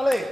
好嘞。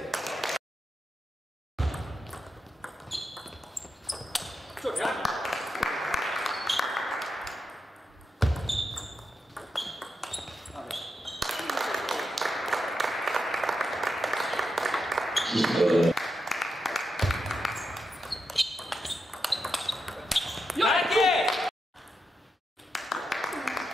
这边。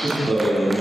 Doamne,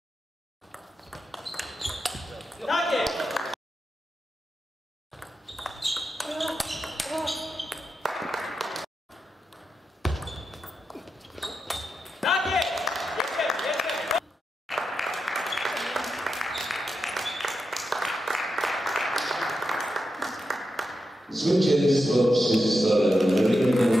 Switches of Switzerland,